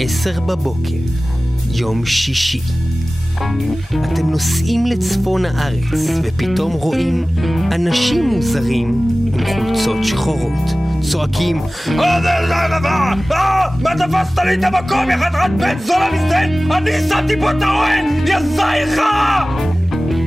עשר בבוקר, יום שישי. אתם נוסעים לצפון הארץ, ופתאום רואים אנשים מוזרים עם חולצות שחורות, צועקים אה, זה זה הדבר! אה, מה תפסת לי את המקום, יא חתיכת בן זונה מסטן! אני שמתי פה את האוהל! יא חרא!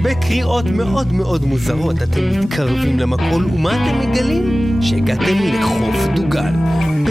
בקריאות מאוד מאוד מוזרות אתם מתקרבים למקול, ומה אתם מגלים? שהגעתם לחוף דוגל.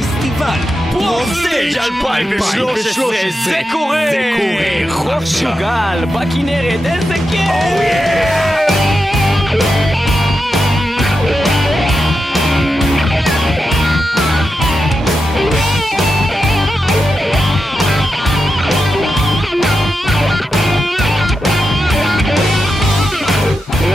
פסטיבל. Progstage 2013, זה קורה! זה קורה. חוף דוגל, בכנרת, איזה כיף!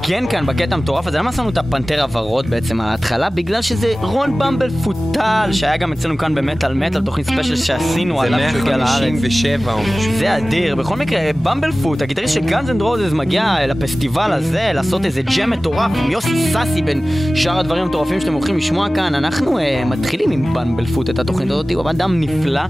מי שמנגן כאן בקטע המטורף הזה, למה שמנו את הפנתר הוורוד בעצם ההתחלה? בגלל שזה רון Bumblefoot טל, שהיה גם אצלנו כאן במטאל מטאל, תוכנית ספיישל שעשינו זה עליו כשהוא הגיע לארץ. 157 או משהו. זה אדיר. בכל מקרה, Bumblefoot, הגיטריסט של Guns N' Roses, מגיע לפסטיבל הזה לעשות איזה ג'ם מטורף עם יוסי סאסי בין שאר הדברים המטורפים שאתם הולכים לשמוע כאן. אנחנו uh, מתחילים עם Bumblefoot את התוכנית הזאת, הוא אדם נפלא,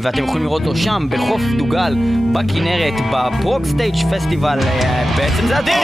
ואתם יכולים לראות אותו שם, בחוף דוגל, בכנרת, ב Progstage פסטיבל, uh, בעצם זה אדיר!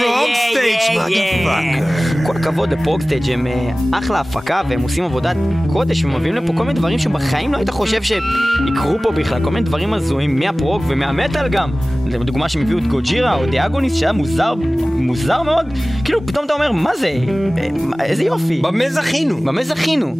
Progstage, motherfucker. כל הכבוד ל Progstage הם אה, אחלה הפקה והם עושים עבודת קודש ומביאים לפה כל מיני דברים שבחיים לא היית חושב שיקרו פה בכלל, כל מיני דברים הזויים מהפרוג ומהמטאל גם. לדוגמה שהם הביאו את Gojira או The Agonist שהיה מוזר, מוזר מאוד, כאילו פתאום אתה אומר מה זה, אה, איזה יופי. במה זכינו? במה זכינו?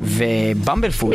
ו Bumblefoot.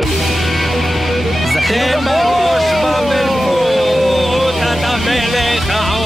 זכינו בראש במלכות, אתה מלך העולם,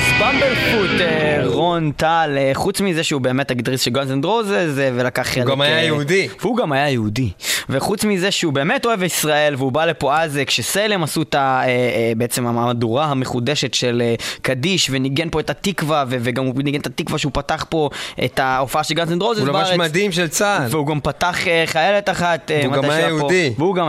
אז Bumblefoot, אה, רון טל, אה, חוץ מזה שהוא באמת הגיטריסט של Guns N' Roses ולקח חלק... גם היה אה, יהודי. והוא גם היה יהודי. וחוץ מזה שהוא באמת אוהב ישראל, והוא בא לפה אז אה, כשסלם עשו את ה... אה, אה, בעצם המהדורה המחודשת של אה, קדיש, וניגן פה את התקווה, וגם הוא ניגן את התקווה שהוא פתח פה את ההופעה של Guns N' Roses הוא בארץ. לבש מדים של צה"ל. והוא גם פתח אה, חיילת אחת. אה, והוא גם היה. יהודי. והוא גם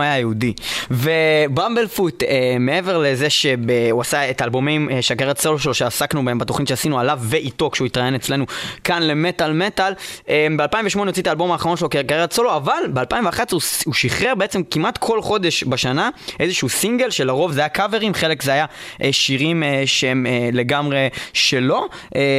היה יהודי. ו Bumblefoot, אה, מעבר לזה שהוא עשה את האלבומים אה, שגרת סולו שלו שעסקנו בהם בתוכנית שעשינו עליו ואיתו כשהוא התראיין אצלנו כאן למטאל מטאל, אה, ב-2008 הוציא את האלבום האחרון שלו כקריירת סולו, אבל ב-2011 הוא, הוא שחרר בעצם כמעט כל חודש בשנה איזשהו סינגל שלרוב זה היה קאברים, חלק זה היה אה, שירים אה, שהם אה, לגמרי שלו,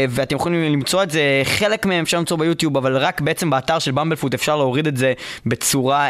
ואתם יכולים למצוא את זה, חלק מהם אפשר למצוא ביוטיוב, אבל רק בעצם באתר של Bumblefoot אפשר להוריד את זה בצורה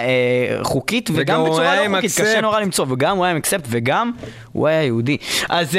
חוקית, וגם בצורה לא חוקית, קשה. נורא למצוא, וגם הוא היה עם Accept וגם הוא היה יהודי. אז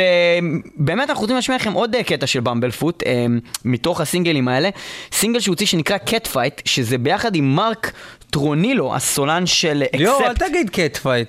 באמת אנחנו רוצים להשמיע לכם עוד אה, קטע של Bumblefoot, אה, מתוך הסינגלים האלה, סינגל שהוא הוציא שנקרא Cat Fight, שזה ביחד עם מרק טורנילו, הסולן של Accept. ליאור, אל תגיד Cat Fight.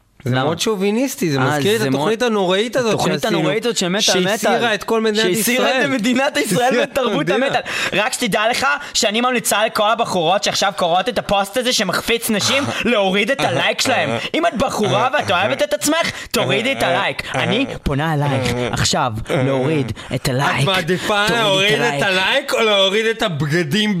זה למה? מאוד שוביניסטי, זה אה, מזכיר את התוכנית מאוד- הנוראית הזאת שעשינו. התוכנית הנוראית הזאת של מטאל מטאל. שהסעירה את כל מדינת ישראל. שהסעירה את מדינת ישראל שהסעירה את ותרבות המדינה. המטאל. רק שתדע לך שאני ממליצה לכל הבחורות שעכשיו קוראות את הפוסט הזה שמחפיץ נשים להוריד את הלייק שלהם. אם את בחורה ואת אוהבת את עצמך, תורידי את הלייק. אני פונה אלייך עכשיו להוריד את הלייק. את מעדיפה להוריד את הלייק או להוריד את הבגדים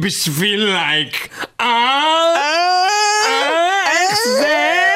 בשביל לייק? אה? אה? איך זה?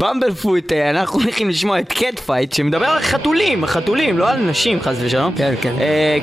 Bumblefoot, אה, אנחנו הולכים לשמוע את Cat Fight שמדבר על חתולים, חתולים, לא על נשים חס ושלום. כן, כן.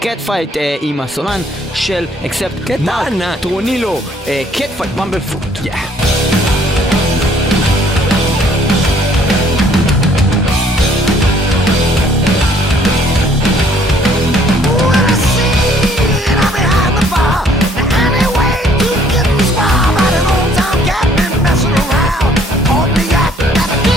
Cat Fight עם הסולן של Accept ענק. טורנילו, Cat Fight Bumblefoot.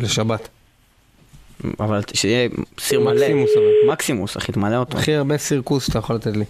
לשבת. אבל שיהיה סיר מלא. מקסימוס אבל. מקסימוס, אחי, תמלא אותו. הכי הרבה סירקוס שאתה יכול לתת לי.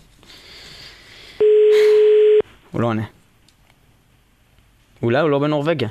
הוא לא עונה. אולי הוא לא בנורבגיה.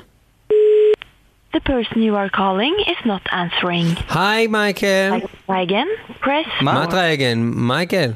The person you are calling is not answering. היי מייקל. Try again. Press מה? מה טרייגן? מייקל?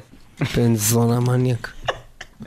בן זונה מניאק.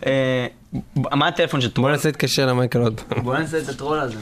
אה, מה הטלפון של בוא טרול? ננסה להתקשר למייקל עוד פעם. בוא נעשה את הטרול הזה.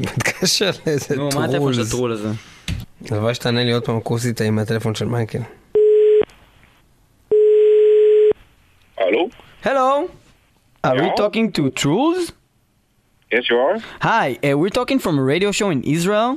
נתקשר לאיזה נו, מה הטלפון של טרולס. הטרול הזה? הלוואי שתענה לי עוד פעם כוסית עם הטלפון של מייקל. Hello? Hello? Are we Yeah? talking to Truls? Yes, you are? Hi, uh, we're talking from a radio show in Israel.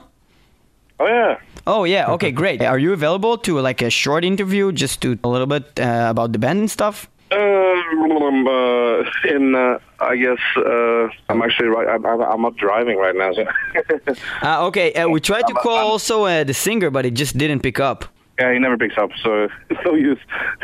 Oh, yeah. Oh yeah, okay, great. Are you available to like a short interview, just to a little bit uh, about the band and stuff? Um, uh, in, uh, I guess, uh, I'm actually right. I'm, I'm not driving right now. So Uh, okay, uh, we tried to call also uh, the singer, but it just didn't pick up. yeah, he never picks up, so it's no use.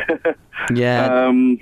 Yeah. Um,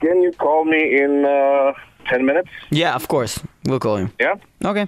can you call me in uh, 10 minutes? Yeah, of course. We'll call you. Yeah? Okay.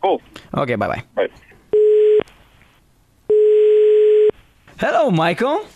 Cool. Okay, bye bye. Bye. Hello, Michael.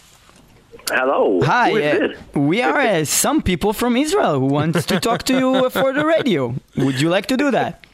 Hello. Hi, uh, we are uh, some people from Israel who wants to talk to you for the radio. Would you like to do that?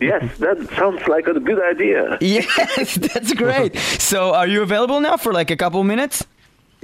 yes, that sounds like a good idea. Yes, that's great. So, are you available now for like a couple minutes?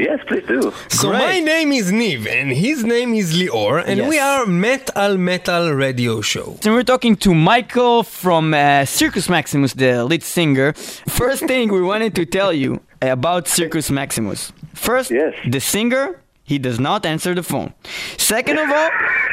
Yes, please do. So Great. my name is Niv, and his name is Lior, and Yes. we are Metal Metal Radio Show. And we're talking to Michael from uh, Circus Maximus, the lead singer. First thing we wanted to tell you about Circus Maximus. First, Yes. the singer, he does not answer the phone. Second of all,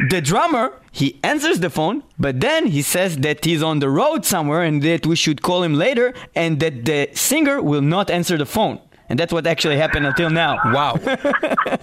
the drummer, he answers the phone, but then he says that he's on the road somewhere and that we should call him later, and that the singer will not answer the phone. And that's what actually happened until now. Wow.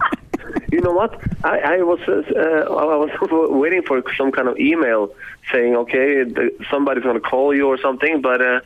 You know what? I, I was uh, I was waiting for some kind of email saying, okay, somebody's going to call you or something. But uh,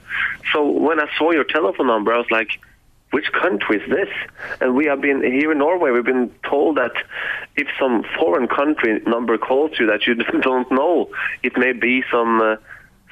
so when I saw your telephone number, I was like, which country is this? And we have been here in Norway. We've been told that if some foreign country number calls you that you don't know, it may be some. Uh,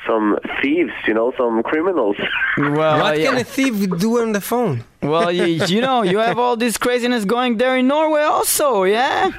some thieves, you know, some criminals. Well, what yeah. can a thief do on the phone? Well, you, you know, you have all this craziness going there in Norway also, yeah?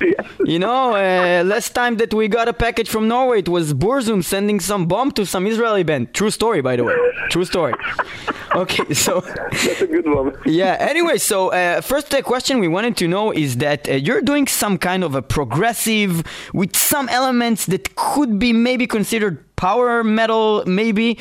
You know, uh, last time that we got a package from Norway, it was Burzum sending some bomb to some Israeli band. True story, by the way. True story. Okay, so, That's a good one. yeah, anyway, so uh, first uh, question we wanted to know is that uh, you're doing some kind of a progressive with some elements that could be maybe considered power metal, maybe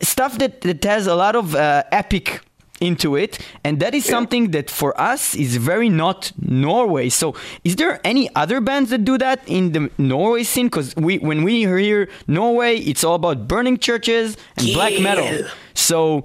stuff that, that has a lot of uh, epic into it. And that is something that for us is very not norway. So is there any other bands that do that in the norway scene? Because we when we hear norway it's all about burning churches and black metal. So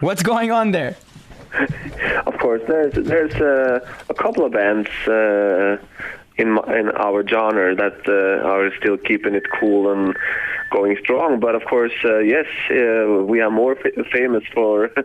what's going on there? Of course, there's there's uh, a couple of bands uh, in in our genre that uh, are still keeping it cool and going strong. But of course, uh, yes, uh, we are more fa- famous for.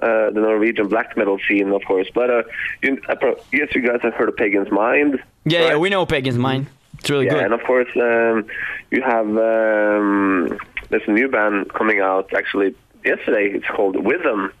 Uh, the Norwegian black metal scene, of course, but uh, you, pro- yes, you guys have heard of Pagan's Mind. yeah yeah we know pagan's mind it's really Yeah, good and of course, um, you have um, there's a new band coming out actually yesterday. It's called Rhythm,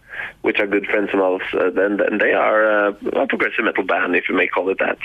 which are good friends of ours, uh, and, and they are uh, a progressive metal band, if you may call it that.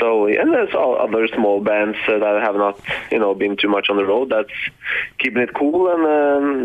So, and there's all other small bands uh, that have not, you know, been too much on the road. That's keeping it cool, and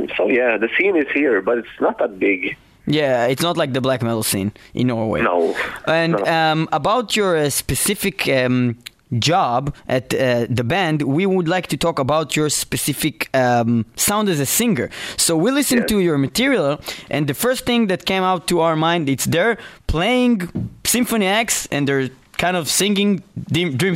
um, so yeah, the scene is here, but it's not that big. yeah it's not like the black metal scene in norway No. And No. um, about your uh, specific um, job at uh, the band, we would like to talk about your specific um, sound as a singer. So we listened Yes. to your material, and the first thing that came out to our mind, it's they're playing Symphony X, and they're kind of singing Dream,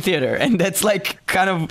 Theater, and that's like kind of,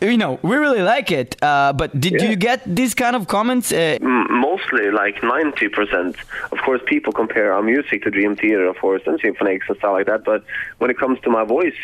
you know, we really like it. Uh, but did Yeah. you get these kind of comments? Uh, mostly like 90%. Of course, people compare our music to Dream Theater, of course, and Symphonics and stuff like that. But when it comes to my voice,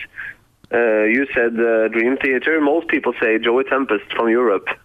uh, you said uh, Dream Theater. Most people say Joey Tempest from Europe.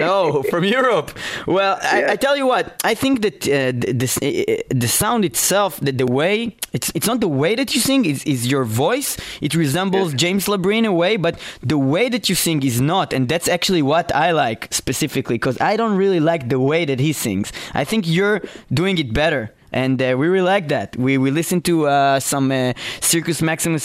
Oh, from Europe. Well, Yeah. I, I tell you what. I think that uh, the, the uh, the sound itself, the, the way it's it's not the way that you sing. Is is your voice? It resembles James Labrie in a way, but the way that you sing is not, and that's actually what I like specifically because I don't really like the way that he sings. I think you're doing it better. And uh, we really like that. We we listened to uh, some uh, Circus Maximus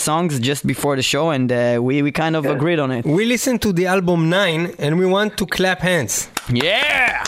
songs just before the show, and uh, we we kind of agreed on it. We listened to the album 9 and we want to clap hands. Yeah.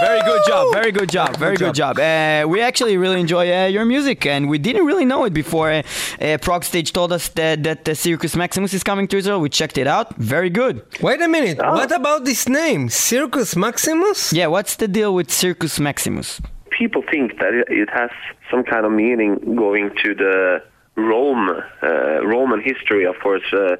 Very good job. Very good job. Very good job. Uh, we actually really enjoy uh, your music, and we didn't really know it before. Uh, uh, Prog Stage told us that that uh, Circus Maximus is coming to Israel. We checked it out. Very good. Wait a minute, Oh. what about this name? Circus Maximus? Yeah. What's the deal with Circus Maximus? People think that it, has some kind of meaning going to the Rome, uh, Roman history, of course, uh,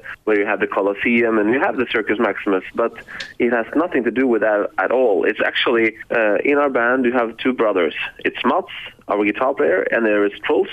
where you have the Colosseum and you have the Circus Maximus, but it has nothing to do with that at all. It's actually, uh, in our band, you have two brothers. It's Mats, our guitar player, and there is Truls,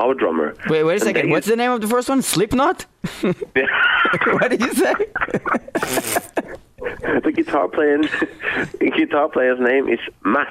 our drummer. Wait, wait a And second. What's the name of the first one? Slipknot. what did you say? the guitar player, the guitar player's name is Mats.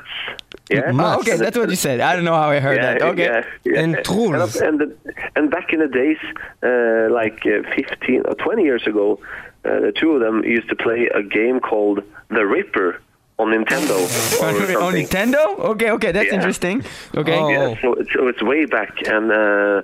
Yeah. Oh, okay, And that's what you said. I don't know how I heard that. Okay. Yeah, yeah. And Truls. And, and, the, and back in the days, uh, like uh, 15 or 20 years ago, uh, the two of them used to play a game called The Ripper on Nintendo. Or on. Nintendo? Okay, okay, that's Yeah. interesting. Okay. Oh. Yeah, so it's, so it's way back, and uh, uh,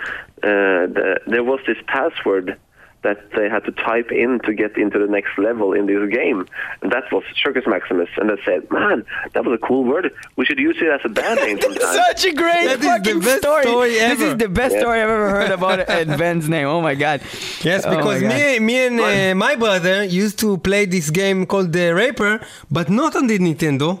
the, there was this password that they had to type in to get into the next level in this game, and that was Circus Maximus. And they said, "Man, that was a cool word. We should use it as a band name sometime." Such a great That is the fucking best story. story This is the best Yeah. story I've ever heard about uh, Ben's name. Oh my god. Yes, Oh my because God. me, me and uh, my brother used to play this game called the Raper, but not on the Nintendo,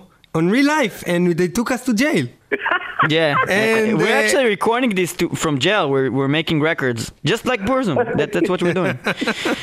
on real life, and they took us to jail. Yeah, And, we're uh, actually recording this to, from jail. We're, we're making records, just like Burzum. That, that's what we're doing.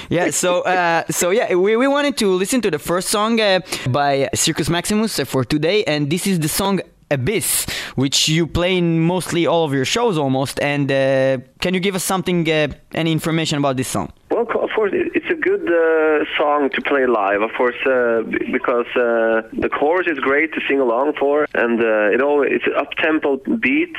Yeah. So uh, so yeah, we, we wanted to listen to the first song uh, by Circus Maximus for today, and this is the song Abyss, which you play in mostly all of your shows almost. And uh, can you give us something, uh, any information about this song? Well, of course, it- it's a good uh, song to play live. Of course, uh, because uh, the chorus is great to sing along for, and uh, it all it's an up tempo beat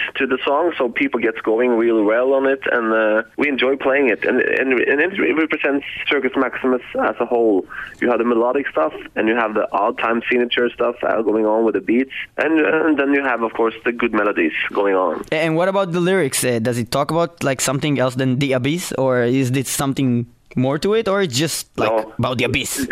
to the song, so people get going really well on it, and uh, we enjoy playing it. And and, and it represents Circus Maximus as a whole. You have the melodic stuff, and you have the odd time signature stuff uh, going on with the beats, and, and then you have, of course, the good melodies going on. And what about the lyrics? Does it talk about like something else than the abyss, or is this something more to it, or just like No. about the abyss?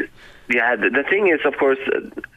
Yeah, the, the thing is, of course,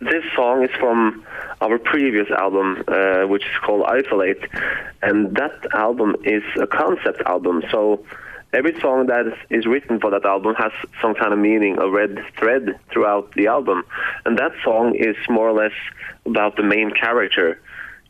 this song is from our previous album, uh, which is called Isolate, and that album is a concept album. So every song that is, is written for that album has some kind of meaning, a red thread throughout the album, and that song is more or less about the main character.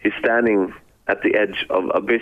He's standing at the edge of abyss,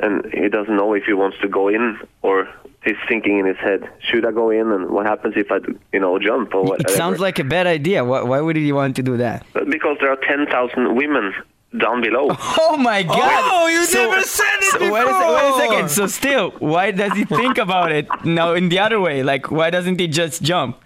and he doesn't know if he wants to go in or. He's thinking in his head, should I go in, and what happens if I, you know, jump or whatever. It sounds like a bad idea. Why, why would he want to do that? Uh, because there are 10,000 women down below. Oh my god! Oh, you never said it so Wait a, wait a second. So still, why does he think about it now in the other way? Like, why doesn't he just jump?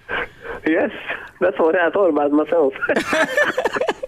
yes, that's what I thought about myself.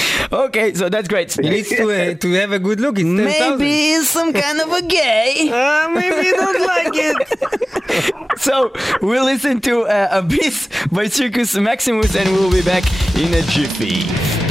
Okay, so that's great. He needs to, uh, to have a good look. It's 10,000. Maybe he's some kind of a gay. Uh, maybe he don't like it. So we'll listen to uh, Abyss by Circus Maximus, and we'll be back in a jiffy.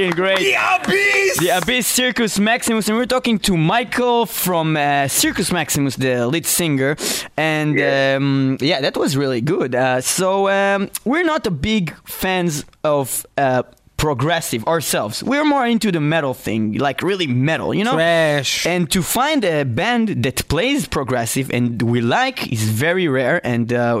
Looking great. The Abyss! The Abyss Circus Maximus, and we're talking to Michael from uh, Circus Maximus, the lead singer, and Yeah. um, yeah, that was really good. Uh, so um, we're not a big fans of. Uh, progressive ourselves we're more into the metal thing like really metal you know Trash. and to find a band that plays progressive and we like is very rare and uh,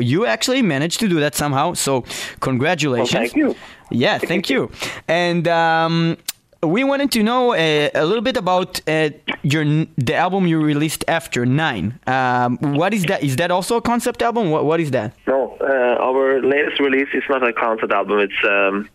you actually managed to do that somehow so congratulations Well, thank you. yeah, thank you. And um, we wanted to know uh, a little bit about uh, your the album you released after Nine. Um, what is that? Is that also a concept album? What What is that? No, uh, our latest release is not a concept album. It's um,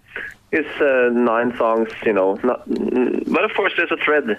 it's uh, nine songs. You know, not, but of course there's a thread.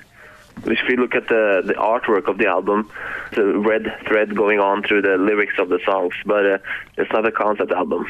If you look at the the artwork of the album, the red thread going on through the lyrics of the songs. But uh, it's not a concept album.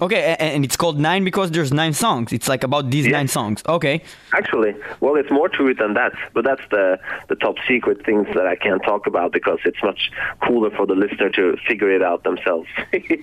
Okay, a- and it's called Nine because there's nine songs. It's like about these Yeah. nine songs. Okay. Actually, well, it's more to it than that. But that's the the top secret things that I can't talk about because it's much cooler for the listener to figure it out themselves.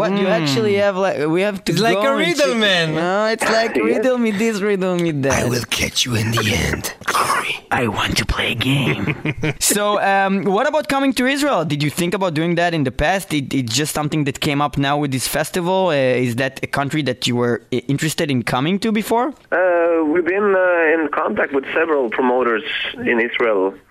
What you actually have like we have to It's like a riddle, check- man. No, it's like riddle me this, riddle me that. I will catch you in the end. Glory. I want to play a game. so, um, what about coming to Israel? Did you think about doing that in the past? It, it's just something that came up now with this festival. Uh, is that a country that you were uh, interested in coming to before? Uh, we've been uh, in contact with several promoters in Israel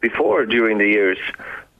before during the years,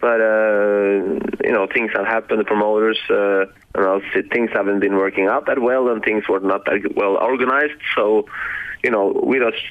but uh, you know things have happened. The promoters, uh, you know, things haven't been working out that well, and things were not that well organized. So, you know, we just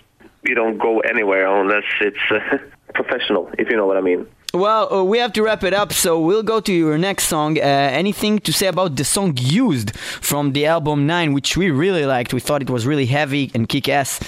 we don't go anywhere unless it's uh, professional, if you know what I mean. Well, uh, we have to wrap it up, so we'll go to your next song. Uh, anything to say about the song used from the album Nine, which we really liked? We thought it was really heavy and kick ass.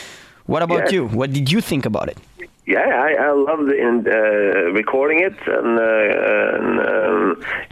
What about Yeah. you? What did you think about it? Yeah, I, I love in, uh, recording it, and, uh, and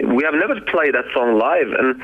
um, we have never played that song live. And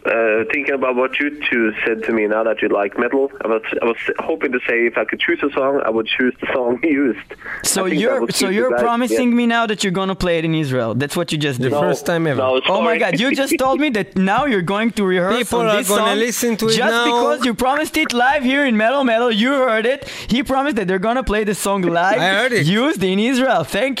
uh, thinking about what you two said to me now that you like metal, I was I was hoping to say if I could choose a song, I would choose the song used. So I think that you're so you're guys, promising yeah. me now that you're gonna play it in Israel. That's what you just did. The first time ever. No, Oh my god, you just told me that now you're going to rehearse People on are this gonna song listen to it just now. because you promised it live here in Metal Metal. You heard it. He promised that they're gonna play the song live. I heard it. Used in Israel. Thank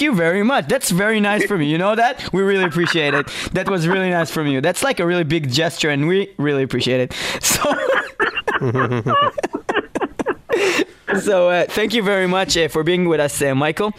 you very much. That's very nice from you. You know that? We really appreciate it. That was really nice from you. That's like a really big gesture and we really appreciate it. So So uh, thank you very much uh, for being with us, uh, Michael.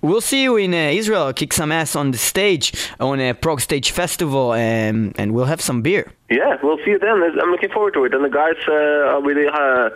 We'll see you in uh, Israel. Kick some ass on the stage on a Prog Stage Festival, um, and we'll have some beer. Yeah, we'll see you then. I'm looking forward to it. And the guys uh, are really uh,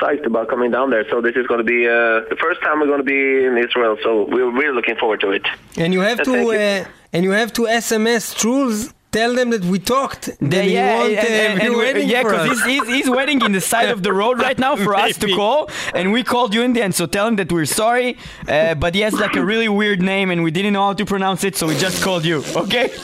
psyched about coming down there. So this is going to be uh, the first time we're going to be in Israel. So we're really looking forward to it. And you have Uh, to thank you. uh, and you have to SMS Truls. Tell them that we talked. That we yeah, want, and- uh, and- be and waiting yeah, because he's, he's, he's waiting in the side of the road right now for us to call, and we called you in the end. So tell him that we're sorry, uh, but he has like a really weird name, and we didn't know how to pronounce it, so we just called you. Okay?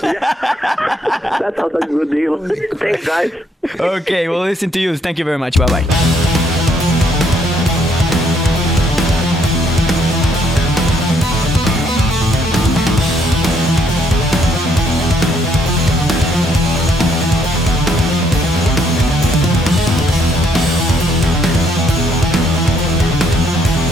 That sounds like a good deal. Thanks, guys. okay, we'll listen to you. Thank you very much. Bye bye.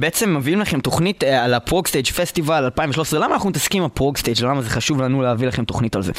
בעצם מביאים לכם תוכנית uh, על ה Progstage פסטיבל 2013. למה אנחנו מתעסקים עם ה Progstage? למה זה חשוב לנו להביא לכם תוכנית על זה?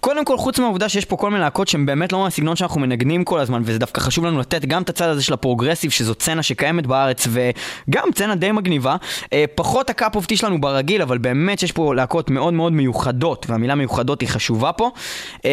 קודם כל, חוץ מהעובדה שיש פה כל מיני להקות שהן באמת לא מהסגנון שאנחנו מנגנים כל הזמן, וזה דווקא חשוב לנו לתת גם את הצד הזה של הפרוגרסיב, שזו סצנה שקיימת בארץ, וגם סצנה די מגניבה. Uh, פחות ה cup of tea שלנו ברגיל, אבל באמת שיש פה להקות מאוד מאוד מיוחדות, והמילה מיוחדות היא חשובה פה, uh,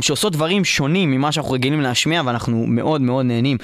שעושות דברים שונים ממה שאנחנו רגילים להשמיע, ואנחנו מאוד מאוד נהנים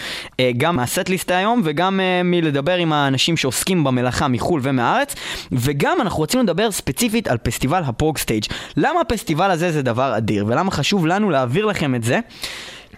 גם מה set list היום, וגם מלדבר עם האנשים שעוסקים במלאכה מחו"ל ומהארץ, וגם אנחנו רוצים לדבר ספציפית על פסטיבל ה Progstage. למה הפסטיבל הזה זה דבר אדיר, ולמה חשוב לנו להעביר לכם את זה?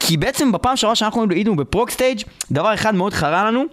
כי בעצם בפעם שעברה שאנחנו היינו ב Progstage, דבר אחד מאוד חרה לנו,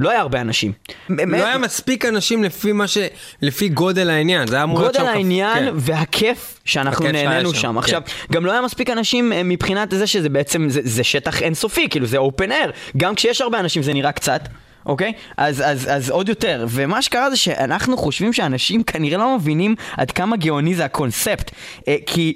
לא היה הרבה אנשים. לא היה מספיק אנשים לפי מה ש... לפי גודל העניין, זה היה אמור להיות שם... גודל העניין כן. והכיף שאנחנו נהנינו שם, שם. כן. עכשיו, גם לא היה מספיק אנשים אה, מבחינת זה שזה בעצם, זה, זה שטח אינסופי, כאילו זה אופן אייר. גם כשיש הרבה אנשים זה נראה קצת. אוקיי? אז, אז, אז עוד יותר. ומה שקרה זה שאנחנו חושבים שאנשים כנראה לא מבינים עד כמה גאוני זה הקונספט. אה, כי...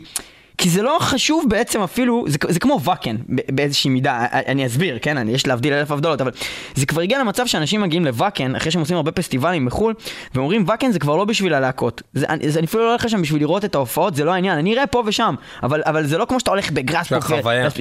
כי זה לא חשוב בעצם אפילו, זה, זה כמו ואקן באיזושהי מידה, אני אסביר, כן, אני, יש להבדיל אלף הבדלות, אבל זה כבר הגיע למצב שאנשים מגיעים לוואקן, אחרי שהם עושים הרבה פסטיבלים בחו"ל, ואומרים ואקן זה כבר לא בשביל הלהקות, זה, אני, זה, אני אפילו לא הולך לשם בשביל לראות את ההופעות, זה לא העניין, אני אראה פה ושם, אבל, אבל זה לא כמו שאתה הולך בגראס.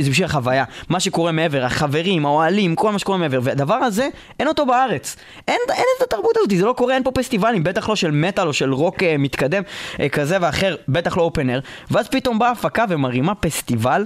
זה בשביל החוויה, מה שקורה מעבר, החברים, האוהלים, כל מה שקורה מעבר, והדבר הזה, אין אותו בארץ. אין, אין את התרבות הזאת, זה לא קורה, אין פה פסטיבלים, בטח לא של מטאל או של רוק אה, מתקדם אה, כזה ואחר, בטח לא אופן אייר, ואז פתאום באה הפקה ומרימה פסטיבל.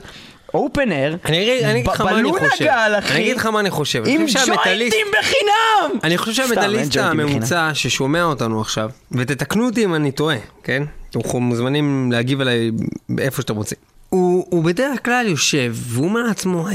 אופן אני חושב. גל, אחי, אני אגיד לך מה אני חושב. עם ג'וינטים בחינם! אני חושב שהמטאליסט הממוצע ששומע אותנו עכשיו, ותתקנו אותי אם אני טועה, כן? אתם מוזמנים להגיב עליי איפה שאתם רוצים. הוא, הוא בדרך כלל יושב, והוא אומר לעצמו,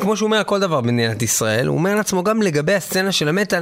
כמו שהוא אומר על כל דבר במדינת ישראל, הוא אומר לעצמו גם לגבי הסצנה של המטאל,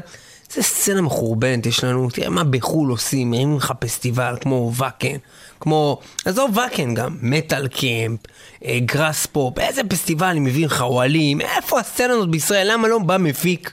זה סצנה מחורבנת יש לנו, תראה מה בחו"ל עושים, מרימים לך פסטיבל כמו ואקן, כמו, עזוב ואקן גם, מטאל קמפ, אה, גראס פופ, איזה פסטיבלים מביאים לך אוהלים, איפה הסצנה הזאת בישראל, למה לא בא מפיק?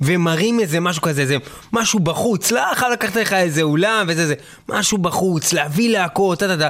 ומראים איזה משהו כזה, איזה משהו בחוץ, לא יכול לקחת לך איזה אולם וזה זה, משהו בחוץ, להביא להקות, טה טה טה.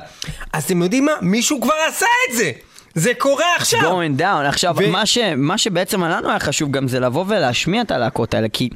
אז אתם יודעים מה? מישהו כבר עשה את זה! זה קורה עכשיו! going down. עכשיו, ו- מה, ש, מה שבעצם לנו היה חשוב גם זה לבוא ולהשמיע את הלהקות האלה, כי...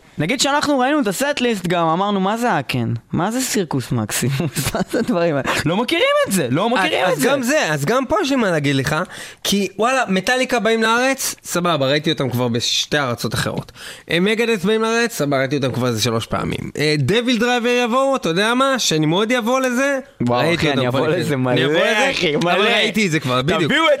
נגיד שאנחנו ראינו את הסט-ליסט גם, אמרנו, מה זה האקן? מה זה סירקוס מקסימוס? מה זה הדברים האלה? לא מכירים את זה, לא מכירים אז, את אז זה. גם זה, אז גם פה יש לי מה להגיד לך, כי וואלה, מטאליקה באים לארץ, סבבה, ראיתי אותם כבר בשתי ארצות אחרות. אה, Megadeth באים לארץ, סבבה, ראיתי אותם כבר איזה שלוש פעמים. אה, DevilDriver יבואו, אתה יודע מה? שאני מאוד אבוא לזה. וואו, אחי, אני אבוא. לזה מלא, אחי, אבל מלא. ראיתי את זה כבר, בדיוק. תביאו את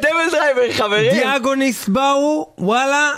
DevilDriver, חברים! The Agonist באו, וואלה,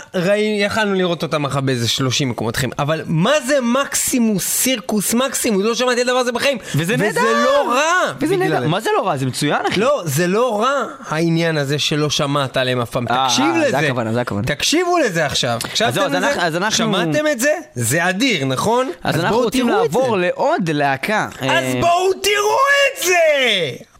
יכלנו לראות אותם אחר באיזה 30 מקומות אחרים. אבל מה זה Maximus, Circus Maximus? לא שמעתי על הדבר הזה בחיים. וזה נהדר! וזה לא רע! וזה נהדר, זה. מה זה לא רע? זה מצוין, אחי. לא, זה לא רע העניין הזה שלא שמעת עליהם אף פעם. אה, תקשיב אה, זה לזה. הכוונה, זה הכוונה. תקשיבו לזה עכשיו. הקשבתם אז לזה? אנחנו- אז אנחנו- שמעתם את זה? זה אדיר, נכון? אז אנחנו רוצים לעבור זה. לעוד להקה. אז אה, בואו תראו את זה!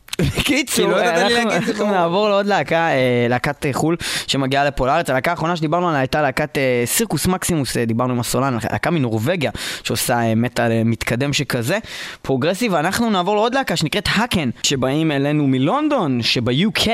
בקיצור, לא ידעת לי אנחנו אנחנו. נעבור לעוד להקה, אה, להקת אה, חו"ל שמגיעה לפה לארץ. הלהקה האחרונה שדיברנו עליה הייתה להקת אה, Circus Maximus, דיברנו עם הסולן, להקה מנורבגיה שעושה מטאל מתקדם שכזה, progressive, ואנחנו נעבור לעוד להקה שנקראת Haken, שבאים אלינו מלונדון, שב-UK.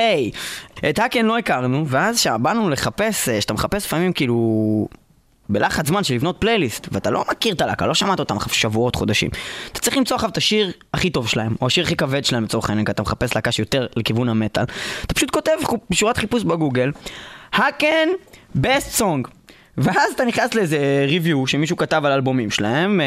את Haken לא הכרנו, ואז כשבאנו לחפש, כשאתה מחפש לפעמים כאילו... בלחץ זמן של לבנות פלייליסט, ואתה לא מכיר את הלהקה, לא שמעת אותם אחרי שבועות, חודשים. אתה צריך למצוא עכשיו את השיר הכי טוב שלהם, או השיר הכי כבד שלהם לצורך העניין, כי אתה מחפש להקה שיותר לכיוון המטאל. אתה פשוט כותב חו- שורת חיפוש בגוגל, הקן best song. ואז אתה נכנס לאיזה ריוויו שמישהו כתב על אלבומים שלהם, אה,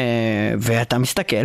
ואתה מסתכל,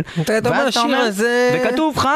אתה- אתה אומר, ואז וכתוב לך,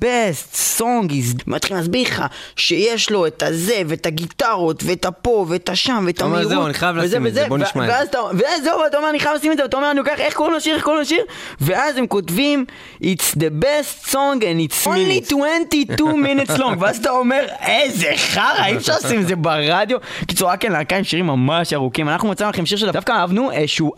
best song is, מתחילים להסביר לך שיש לו את הזה, ואת הגיטרות, ואת הפה, ואת השם, ואת המהירות, זהו, אני חייב לשים את זה, בוא נשמע את ואז אתה, וזהו, ואתה אומר, אני חייב לשים את זה, ואתה אומר, אני לוקח, איך קוראים לשיר, איך קוראים לשיר? ואז הם כותבים, it's the best song and it's only 22 minutes long, ואז אתה אומר, איזה חרא, אי אפשר לשים את זה ברדיו. קיצור, רק כן, להקה עם שירים ממש ארוכים. אנחנו מצאנו לכם שיר שדווקא אהבנו, אה, שהוא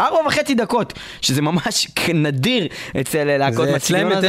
ארבע וחצי דקות, שזה ממש נדיר אצל אה, להקות זה אצלם יותר הזה.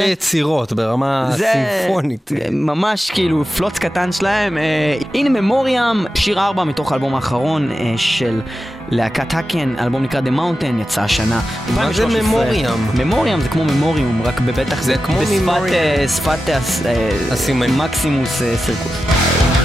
יצירות ברמה סימפונית. ממש כאילו פלוץ קטן שלהם. אה, הנה ממוריאם, שיר 4 מתוך האלבום האחרון אה, של להקת האקן, האלבום נקרא The Mountain, יצא השנה. מה זה 2013. ממוריאם? ממוריאם זה כמו ממוריום, רק בבטח זה כמו בשפת. אה, הסימנים. מקסימוס סירקוס.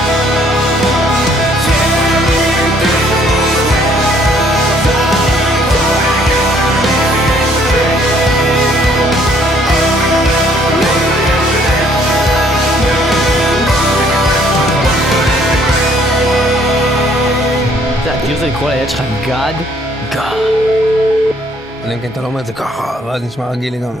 אלא אם כן אתה לא אומר את זה ככה, ואז נשמע רגיל לגמרי.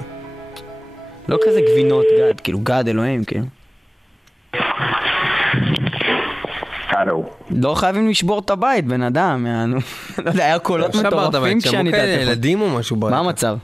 לא כזה גבינות גד, כאילו גד אלוהים, כאילו. הלו. לא חייבים לשבור את הבית, בן אדם, יענו. לא יודע, היה קולות עכשיו ברדה מטורפים בית, שמעו כשאני כאלה. ילדים או משהו מה ברדה. המצב?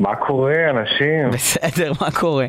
מה קורה, אנשים? בסדר, מה קורה?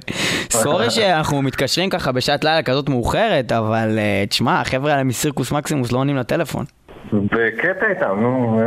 סורי שאנחנו מתקשרים ככה בשעת לילה כזאת מאוחרת, אבל אה, תשמע, החבר'ה האלה מסירקוס מקסימוס לא עונים לטלפון. בקטע איתם, נו.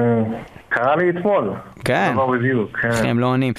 קרה לי אתמול. כן. דבר בדיוק, כן. איך הם לא עונים.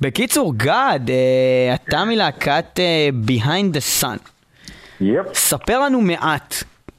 בקיצור, גד, אה, אתה מלהקת אה, Behind the Sun. יפ. ספר לנו מעט,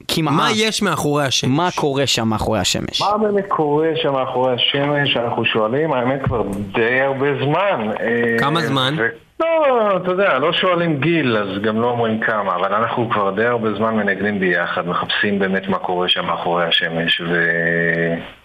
כמעט, מה יש מאחורי השם? מה קורה שם מאחורי השמש. מה באמת קורה שם מאחורי השמש? אנחנו שואלים, האמת כבר די הרבה זמן. אה, כמה זמן? ו- לא, אתה יודע, לא שואלים גיל, אז גם לא אומרים כמה, אבל אנחנו כבר די הרבה זמן מנגנים ביחד, מחפשים באמת מה קורה שם מאחורי השמש,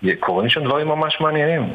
וקורים שם דברים ממש מעניינים.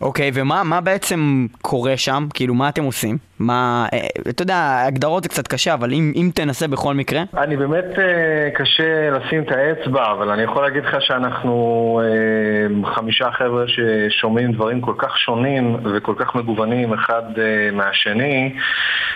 אוקיי, ומה מה בעצם קורה שם? כאילו, מה אתם עושים? מה, אה, אתה יודע, הגדרות זה קצת קשה, אבל אם, אם תנסה בכל מקרה. אני באמת אה, קשה לשים את האצבע, אבל אני יכול להגיד לך שאנחנו אה, חמישה חבר'ה ששומעים דברים כל כך שונים וכל כך מגוונים אחד אה, מהשני,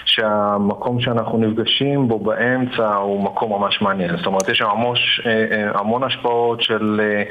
שהמקום שאנחנו נפגשים בו באמצע הוא מקום ממש מעניין. זאת אומרת, יש שם המון, אה, אה, המון השפעות של אה,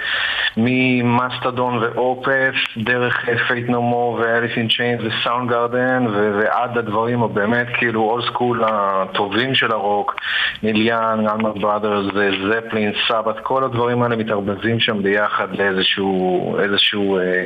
מ Mastodon ו Opeth, דרך Faith No More ו Alice in Chains ו Soundgarden ועד הדברים הבאמת כאילו old school הטובים של הרוק, ניל יאנג, Allman Brothers, Zeppelin, Sabbath, כל הדברים האלה מתערבבים שם ביחד לאיזשהו איזשהו, אה,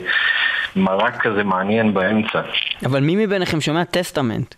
מרק כזה מעניין באמצע. אבל מי מביניכם שומע Testament?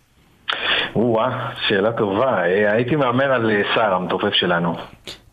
או-אה, שאלה טובה. אה, הייתי מהמר על אה, סער המתופף שלנו.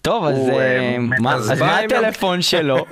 טוב, אז אה, אה, מה הטלפון שלו?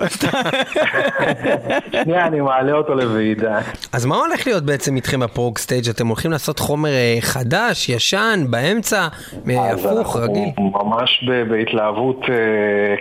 שנייה, אני מעלה אותו לוועידה. אז מה הולך להיות בעצם איתכם בפרוג סטייג'? אתם הולכים לעשות חומר אה, חדש, ישן, באמצע, הפוך, אנחנו רגיל? ממש ב- בהתלהבות,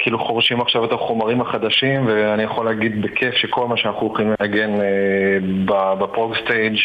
כאילו חורשים עכשיו את החומרים החדשים, ואני יכול להגיד בכיף שכל מה שאנחנו הולכים לנגן ב ProgStage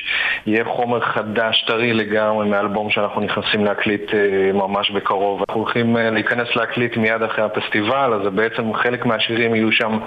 יהיה חומר חדש, טרי לגמרי, מאלבום שאנחנו נכנסים להקליט ממש בקרוב. אנחנו הולכים להיכנס להקליט מיד אחרי הפסטיבל, אז בעצם חלק מהשירים יהיו שם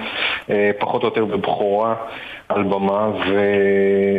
אה, פחות או יותר בבכורה על במה,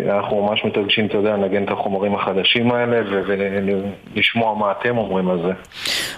ואנחנו ממש מתרגשים, אתה יודע, לנגן את החומרים החדשים האלה ולשמוע מה אתם אומרים על זה.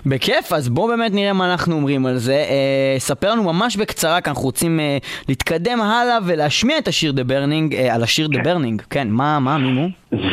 בכיף, אז בואו באמת נראה מה אנחנו אומרים על זה. אה, ספר לנו ממש בקצרה, כי אנחנו רוצים אה, להתקדם הלאה ולהשמיע את השיר The Burning, אה, על השיר The Burning. כן, מה, מה, מי מו?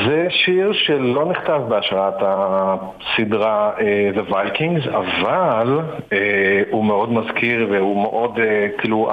זה שיר שלא נכתב בהשראת הסדרה אה, The Vikings, אבל אה, הוא מאוד מזכיר והוא מאוד, אה, כאילו,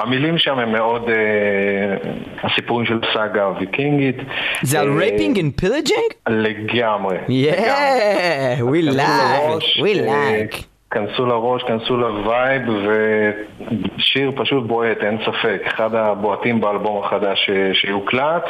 המילים שם הם מאוד, אה, הסיפורים של סאגה הוויקינגית. זה על raping and pillaging? לגמרי. Yeah, we like, we אה, like. כנסו לראש, כנסו ל vibe, ושיר פשוט בועט, אין ספק. אחד הבועטים באלבום החדש ש- שיוקלט,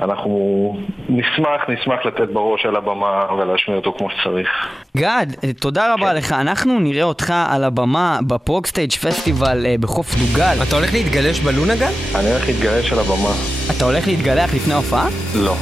ואנחנו נשמח, נשמח לתת בראש על הבמה ולהשמיע אותו כמו שצריך. גד, אה, תודה רבה לך. אנחנו נראה אותך על הבמה ב ProgStage Festival אה, בחוף דוגל. אתה הולך להתגלש בלונגל? אני הולך להתגרש על הבמה. אתה הולך להתגלח לפני ההופעה? לא.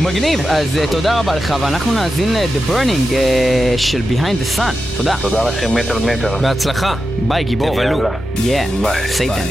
מגניב, אז אה, תודה רבה לך, ואנחנו נאזין ל-The Burning אה, של Behind the Sun. תודה. תודה לכם, מטאל מטאל. בהצלחה. ביי גיבור. תבלו. יאללה. Yeah, ביי. Satan.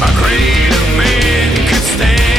A greater man could stand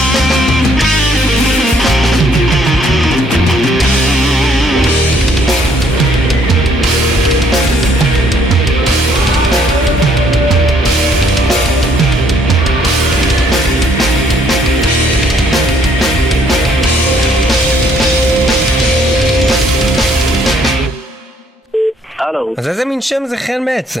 שם זה חן בעצם?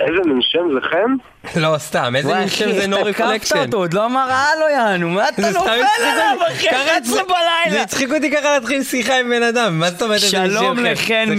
איזה מין שם זה חן? לא, סתם, איזה מין שם זה נו תקפת רפלקשן? אותו, עוד לא אמר הלו יענו, מה אתה זה נופל עליו. אחי ככה 11 זה בלילה? הצחיק אותי ככה להתחיל שיחה עם בן אדם, מה זאת אומרת איזה שם שלום חן? לחן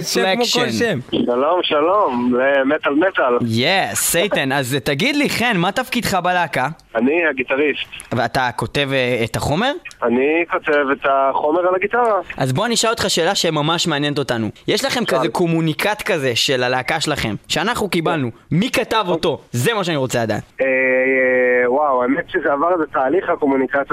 זה Reflection. שם. שלום, שלום, זה מטאל מטאל. יס, סייטן, אז תגיד לי חן, מה תפקידך בלהקה? אני הגיטריסט. ואתה כותב אה, את החומר? אני כותב את החומר על הגיטרה. אז בוא אני אשאל אותך שאלה שממש מעניינת אותנו. יש לכם כזה קומוניקט כזה של הלהקה שלכם, שאנחנו קיבלנו, מי כתב אותו? זה מה שאני רוצה לדעת. אה, אה, וואו, האמת שזה עבר איזה תהליך הקומוניקט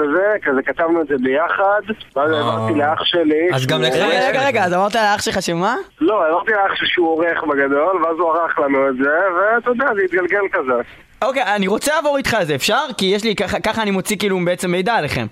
הזה, כזה כתבנו את זה ביחד, ואז אה. העברתי לאח שלי. אז גם לך יש רגע, רגע, אז אמרת לאח שלך שמה? לא, העברתי לאח שלי שהוא עורך בגדול, ואז הוא ערך לנו את זה, ואתה יודע, זה התגלגל כזה. אוקיי, אני רוצה לעבור איתך על זה, אפשר? כי יש לי, ככה אני מוציא כאילו בעצם מידע עליכם.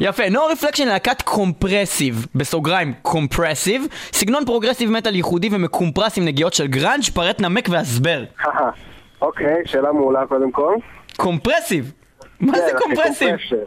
יפה, No Reflection להקת compressive, בסוגריים compressive, סגנון progressive metal ייחודי ומקומפרס עם נגיעות של גראנג', פרט נמק והסבר. אוקיי, שאלה מעולה קודם כל. compressive? מה זה כן, compressive? compressive.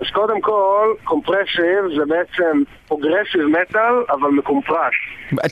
אז קודם כל, compressive זה בעצם progressive metal, אבל מקומפרס.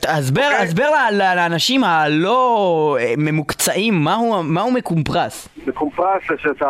הסבר, אוקיי. הסבר לאנשים הלא אה, ממוקצעים, מהו מהו מקומפרס. מקומפרס זה שאתה...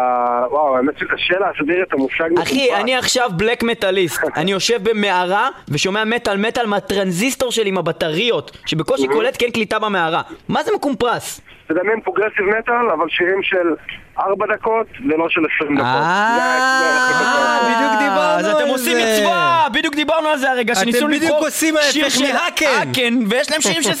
וואו, האמת שקשה להסביר את המושג מקומפרס. אחי, אני עכשיו black מטאליסט. אני יושב במערה ושומע מטאל מטאל מהטרנזיסטור שלי עם הבטריות, שבקושי קולט כי אין קליטה במערה. מה זה מקומפרס? תדמיין progressive metal, אבל שירים של 4 דקות ולא של 20 דקות. זה אה, טוב. בדיוק דיברנו אז על אתם עושים זה. מצווה! בדיוק דיברנו על זה הרגע, אתם שניסו בדיוק לבחור עושים ההפך שיר של מ Haken. Haken, ויש להם שירים של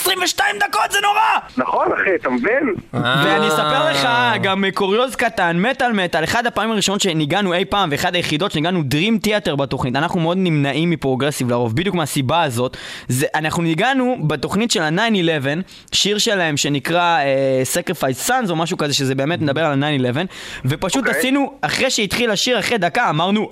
22 דקות, זה נורא! נכון, אחי, אתה מבין? ואני אספר לך גם אה, קוריוז קטן, מטאל מטאל, אחד הפעמים הראשונות שניגענו אי פעם, ואחד היחידות שניגענו Dream Theater בתוכנית, אנחנו מאוד נמנעים מפרוגרסיב לרוב, בדיוק מהסיבה הזאת. זה, אנחנו ניגענו בתוכנית של ה-9-11, שיר שלהם שנקרא אה, Sacrifice Sons או משהו כזה, שזה באמת מדבר על ה-9-11, ופשוט אוקיי. עשינו, אחרי שהתחיל השיר אחרי דקה, אמרנו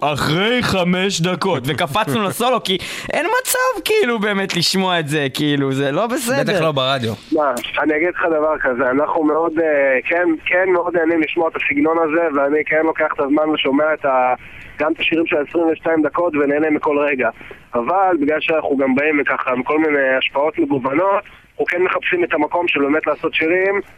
אחרי חמש דקות, וקפצנו לסולו, כי אין מצב כאילו באמת לשמוע את זה, כאילו, זה לא בסדר. בטח לא ברדיו. מה, אני אגיד לך דבר כזה, אנחנו מאוד, אה, כן, כן מאוד נהנים לשמוע את הסגנון הזה, ואני כן לוקח את הזמן ושומע את ה... גם את השירים של 22 דקות ונהנה מכל רגע. אבל בגלל שאנחנו גם באים ככה עם כל מיני השפעות מגוונות, אנחנו כן מחפשים את המקום של באמת לעשות שירים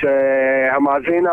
שהמאזין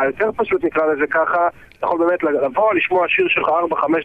היותר פשוט נקרא לזה ככה, יכול באמת לבוא, לשמוע שיר שלך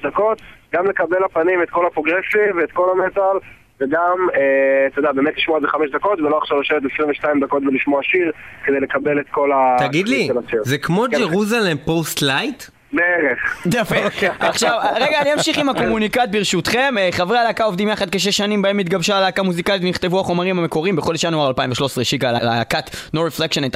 4-5 דקות, גם לקבל לפנים את כל ה progressive ואת כל המטאל וגם, אה, אתה יודע, באמת לשמוע את זה 5 דקות ולא עכשיו לשבת 22 דקות ולשמוע שיר כדי לקבל את כל ה... תגיד לי. זה כמו. Jerusalem Post Lite? בערך. יפה. עכשיו, רגע, אני אמשיך עם הקומוניקט ברשותכם. אה, חברי הלהקה עובדים יחד כשש שנים בהם התגבשה הלהקה המוזיקלית ונכתבו החומרים המקוריים. בחודש ינואר 2013 השיקה להקת No Reflection את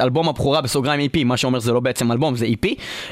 אלבום הבכורה בסוגריים EP, מה שאומר שזה לא בעצם אלבום, זה EP,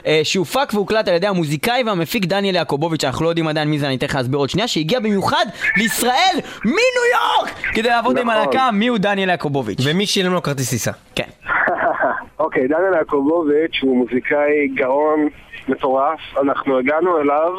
אה, שהופק והוקלט על ידי המוזיקאי והמפיק דניאל יעקובוביץ', אנחנו לא יודעים עדיין מי זה, אני אתן לך להסביר עוד שנייה, שהגיע במיוחד לישראל מניו יורק כדי לעבוד עם נכון. הלהקה, מי הוא דניאל יעקובוביץ'. ומי שילם לו כרטיס טיסה? כן. אוקיי, דניאל יעקובוביץ' הוא מוזיקאי גאון מטורף, אנחנו הגענו אליו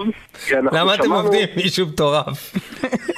כי אנחנו למה אתם עובדים עם מישהו מטורף?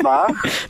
מה?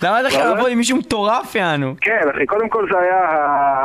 למה אתה למה? לעבוד עם מישהו מטורף יענו? כן, אחי, קודם כל זה היה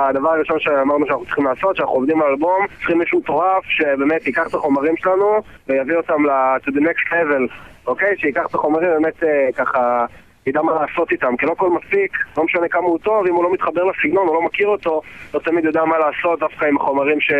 הדבר הראשון שאמרנו שאנחנו צריכים לעשות, שאנחנו עובדים על אלבום, צריכים מישהו מטורף שבאמת ייקח את החומרים שלנו ויביא אותם ל- to the next level, אוקיי? שייקח את החומרים באמת אה, ככה, ידע מה לעשות איתם, כי לא כל מפיק, לא משנה כמה הוא טוב, אם הוא לא מתחבר לסגנון או לא מכיר אותו, לא תמיד יודע מה לעשות דווקא עם החומרים ש...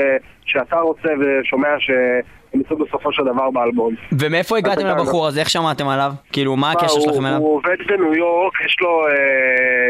שאתה רוצה ושומע שהם יצאו בסופו של דבר באלבום. ומאיפה הגעתם לבחור הזה? איך שמעתם עליו? כאילו, מה הקשר הוא- שלכם אליו? הוא עובד בניו יורק, יש לו, אה,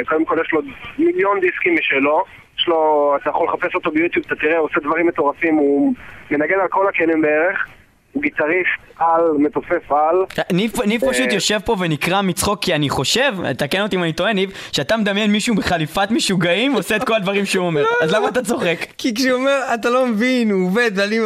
קודם כל יש לו מיליון דיסקים משלו. יש לו, אתה יכול לחפש אותו ביוטיוב, אתה תראה, הוא עושה דברים מטורפים, הוא מנגן על כל הכלים בערך. הוא גיטריסט על, מתופף על. ניב, אה, פשוט יושב פה ונקרע מצחוק כי אני חושב, תקן אותי אם אני טועה ניב, שאתה מדמיין מישהו בחליפת משוגעים ועושה את כל הדברים שהוא אומר. אז למה אתה צוחק? כי כשהוא אומר, אתה לא מבין, הוא עובד, ואני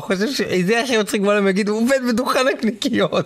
חושב שזה הכי מצחיק בעולם להגיד, הוא עובד בדוכן הקניקיות.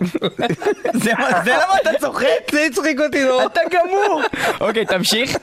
זה מה- זה למה אתה צוחק? זה הצחיק אותי לא. אתה גמור! אוקיי, תמשיך.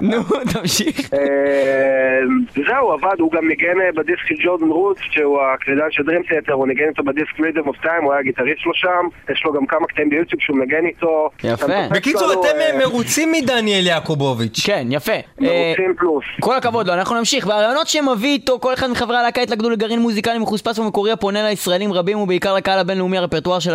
נו, תמשיך. אה, זהו, עבד, הוא גם ניגן אה, בדיסק של ג'ורדן רודס, שהוא הקלידן של Dream Theater, הוא ניגן אותו בדיסק Rhythm of Time, הוא היה גיטריסט שלו שם, יש לו גם כמה קטעים ביוטיוב שהוא מנגן איתו. יפה. בקיצור, אתם אה, מרוצים מדניאל יעקובוביץ'. כן, יפה. אה, מרוצים פלוס. כל הכבוד לו, אנחנו נמשיך. והרעיונות שמביא איתו, כל אחד מחברי הלהקה התלכדו לגרעין מוזיקלי מחוספס ומקורי הפונה לישראלים רבים ובעיקר לקהל הבינלאומי הרפרטואר של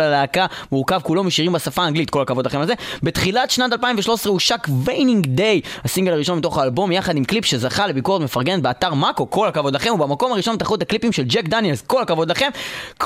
הלהקה מורכב כולו משירים בשפה האנגלית, כל הכבוד לכם על זה. בתחילת שנת 2013 הושק Waning Day, הסינגל הראשון מתוך האלבום, יחד עם קליפ שזכה לביקורת מפרגנת באתר מאקו, כל הכבוד לכם, ובמקום הראשון בתחרות הקליפים של Jack Daniel's, כל הכבוד לכם.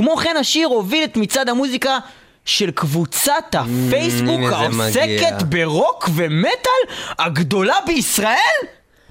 כמו כן השיר הוביל את מצעד המוזיקה של קבוצת הפייסבוק הנה זה העוסקת. ברוק ומטאל הגדולה בישראל?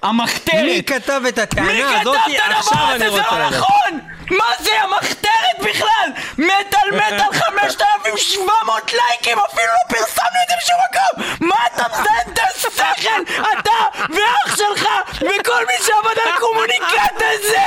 המחתרת. מי כתב את מי הטענה הזאת? כתב את הדבר הזה? זה לא. נכון! מה זה המחתרת בכלל? מטאל מטאל 5,700 לייקים אפילו לא פרסמנו את זה בשום מקום! מה אתה מזיין את השכל? אתה ואח שלך וכל מי שעבד על הקומוניקט הזה!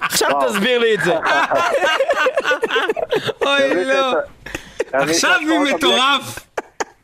עכשיו תסביר לי את זה. אוי לא. עכשיו מי הבלק- מטורף?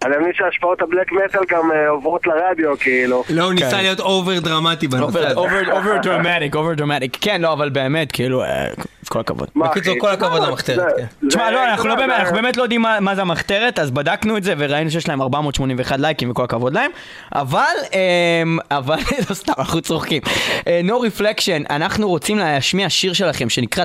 אני מבין שהשפעות הבלק מטאל גם אה, עוברות לרדיו, כאילו. לא, הוא ניסה להיות over דרמטי בנושא הזה. over dramatic, over dramatic. כן, לא, אבל באמת, כאילו, אה, כל הכבוד. בקיצור? כל הכבוד זה- למחתרת, כן. תשמע, לא, אנחנו לא באמת, אנחנו באמת לא יודעים מה, זה המחתרת, אז בדקנו את זה וראינו שיש להם 481 לייקים וכל הכבוד להם, אבל, אמ, אבל, לא סתם, אנחנו צוחקים. אה, No Reflection, אנחנו רוצים להשמיע שיר שלכם שנקרא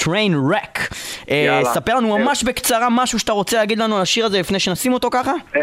Train Wreck. אה, יאללה. ספר לנו ממש בקצרה משהו שאתה רוצה להגיד לנו על השיר הזה לפני שנשים אותו ככה? אה,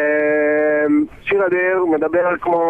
שיר אדיר מדבר כמו,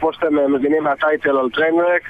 כמו שאתם אה, מבינים מה title על trainwreck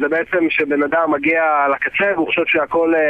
זה בעצם שבן אדם מגיע לקצה והוא חושב שהכל אה,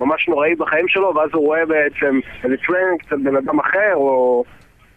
ממש נוראי בחיים שלו ואז הוא רואה בעצם איזה trainwreck אצל בן אדם אחר או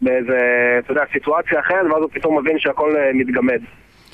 באיזה, אתה יודע, סיטואציה אחרת ואז הוא פתאום מבין שהכל אה, מתגמד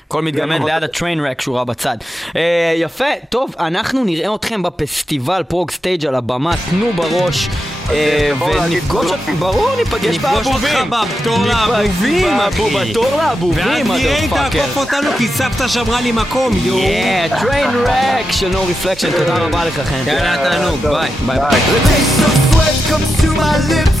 הכל מתגמד ליד ה trainwreck שורה בצד. אה, יפה, טוב, אנחנו נראה אתכם בפסטיבל ProgStage על הבמה, תנו בראש. אה, להגיד ונפגוש, תודות. ברור, ניפגש נפגוש באבובים. אותך בתור לאבובים, אחי. בתור לאבובים, ואז נראה אם. תעקוף אותנו כי סבתא שמרה לי מקום, יואו. Yeah, Train Wreck של No Reflection, תודה רבה לך חן. יאללה, תענוג, ביי. ביי ביי. The taste of sweat comes to my lips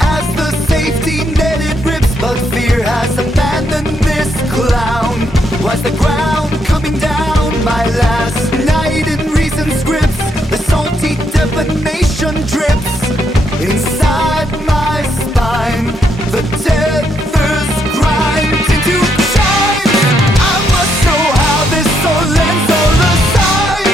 as the safety net it rips. But fear has abandoned this clown. Was the ground coming down? My last night in reason's grips. The salty defamation drips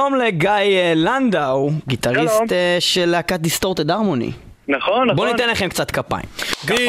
שלום לגיא אה, לנדאו, גיטריסט אה, של להקת Distorted Harmony. נכון, נכון. בואו ניתן לכם קצת כפיים. די,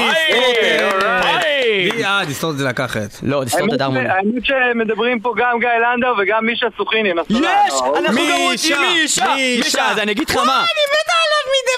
אה, Distorted זה להקה אחרת. לא, Distorted Harmony. האמת שמדברים פה גם גיא לנדאו וגם מישה סוכינין. יש! אנחנו גם רוצים מישה! מישה, אז אני אגיד לך מה. אני מתה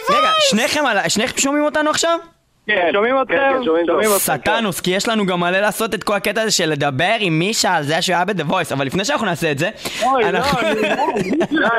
עליו רגע, שניכם על- שניכם שומעים אותנו עכשיו? כן, שומעים אתכם? שומעים אתכם. סטנוס, כי יש לנו גם מלא לעשות את כל הקטע הזה של לדבר עם מישה על זה שהוא היה ב-The Voice, אבל לפני שאנחנו נעשה את זה, אוי, לא, אנחנו-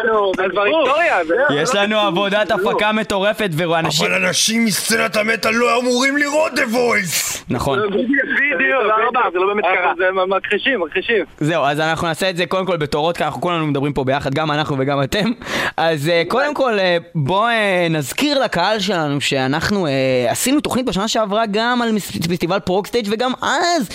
לא, זה כבר היסטוריה. יש לנו עבודת הפקה מטורפת ואנשים... אבל אנשים מסצנת המטאל לא אמורים לראות The Voice! נכון. בדיוק, תודה רבה, זה לא באמת קרה. זה מכחישים, מכחישים. זהו, אז אנחנו נעשה את זה קודם כל בתורות, כי אנחנו כולנו מדברים פה ביחד, גם אנחנו וגם אתם. אז אה, קודם כל, אה, בואו אה, נזכיר לקהל שלנו שאנחנו עשינו תוכנית בשנה שעברה גם על פסטיבל ProgStage וגם אז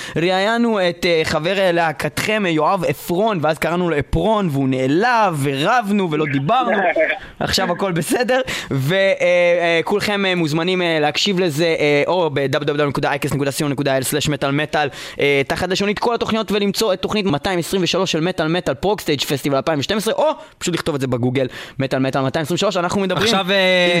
ראיינו את אה, חבר להקתכם, אה, יואב עפרון, ואז קראנו לו עפרון, והוא נעלב, ורבנו ולא דיברנו. עכשיו הכל בסדר, וכולכם מוזמנים אה, להקשיב לזה או ב-www.icast.co.il/מטאל אה, תחת לשונית כל התוכניות ולמצוא את תוכנית 223 של מטאל מטאל ProgStage פסטיבל 2012 או פשוט לכתוב את זה בגוגל מטאל מטאל 223 אנחנו מדברים עכשיו, עם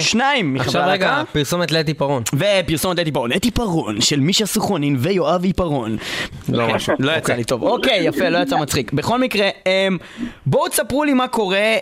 שניים מחברי עכשיו רגע, הלהקה. פרסומת לאתי פרון. ופרסומת אתי פרון, אתי פרון של מישה סוכינין ויואב עיפרון. לא כן, משהו. לא יצא לי טוב. אוקיי, יפה, לא יצא מצחיק. בכל מקרה, אמ, בואו תספרו לי מה קורה אה,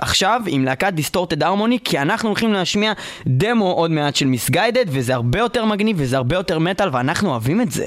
עכשיו עם להקת Distorted Harmony, כי אנחנו הולכים להשמיע דמו עוד מעט של Misguided, וזה הרבה יותר מגניב וזה הרבה יותר מטאל, ואנחנו אוהבים את זה.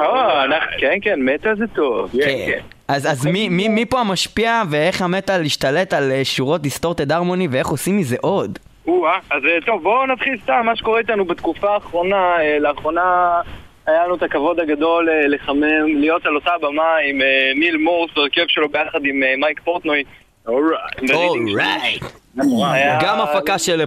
אה, אנחנו- כן, כן, מטאל זה טוב. כן, כן. כן. אז, אז מי, מי, מי פה המשפיע ואיך המטאל השתלט על אה, שורות Distorted Harmony ואיך עושים מזה עוד? או-אה, אז אה, טוב, בואו נתחיל סתם, מה שקורה איתנו בתקופה האחרונה, אה, לאחרונה היה לנו את הכבוד הגדול אה, לחמם, להיות על אותה במה עם אה, ניל מורס בהרכב שלו ביחד עם אה, מייק פורטנוי. Alright. Alright. גם הפקה של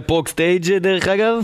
ProgStage דרך אגב,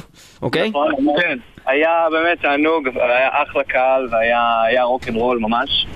אוקיי? נכון, כן. היה באמת תענוג, היה אחלה קהל והיה היה רוקנרול ממש.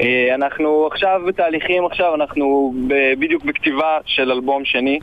אה, אנחנו עכשיו בתהליכים, עכשיו אנחנו בדיוק בכתיבה של אלבום שני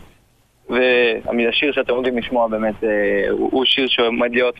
והשיר שאתם עומדים לשמוע באמת אה, הוא שיר שעומד להיות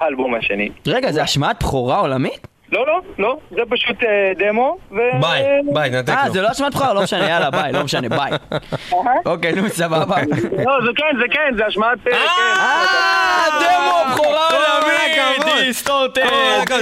באלבום השני. רגע, זה השמעת בכורה עולמית? לא, לא, לא, זה פשוט אה, דמו ו... ביי, ביי, נתק אה, לו. זה לא השמעת בכורה? לא משנה, יאללה, ביי, לא משנה, ביי. אוקיי, נו, סבבה. לא, זה כן, זה כן, זה השמעת... אה, כן. אה, דמו בכורה עולמית! Distorted!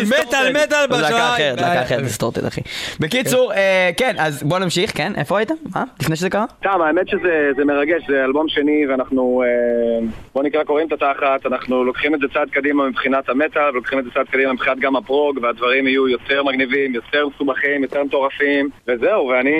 מטאל, מטאל בשעה. אחרת, להקה אחרת, Distorted, אחי. בקיצור, אה, כן, אז בוא נמשיך, כן? איפה היית? מה? לפני שזה קרה? סתם, האמת שזה זה מרגש, זה אלבום שני ואנחנו, אה, בוא נקרא, קוראים את התחת, אנחנו לוקחים את זה צעד קדימה מבחינת המטאל, ולוקחים את זה צעד קדימה מבחינת גם הפרוג, והדברים יהיו יותר מגניבים, יותר מסובכים, יותר מטורפים, וזהו, ואני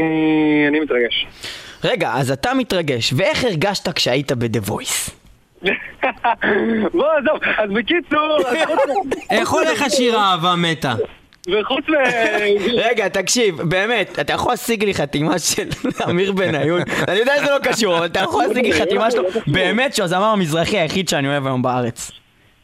אני מתרגש. רגע, אז אתה מתרגש, ואיך הרגשת כשהיית ב-The Voice? בוא, עזוב, אז בקיצור, איך הולך השיר אהבה מתה? וחוץ מ... רגע, תקשיב, באמת, אתה יכול להשיג לי חתימה של אמיר בניון? אני יודע שזה לא קשור, אבל אתה יכול להשיג לי חתימה שלו, באמת שהוא הזמר המזרחי היחיד שאני אוהב היום בארץ.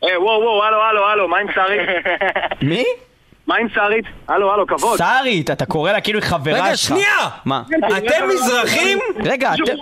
אה, וואו, וואו, הלו, הלו, הלו, מה עם שרית? מי? מה עם שרית? הלו, הלו, כבוד. שרית, אתה קורא לה כאילו היא חברה שלך. רגע, שנייה! מה? אתם מזרחים? רגע, אתם...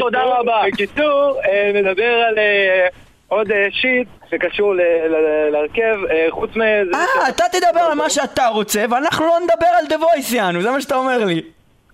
תודה רבה. בקיצור, אה, נדבר על אה, עוד אה, shit שקשור ל- ל- להרכב, חוץ מזה... אה, אתה תדבר על מה שאתה רוצה, ואנחנו לא נדבר על The Voice, יענו, זה מה שאתה אומר לי.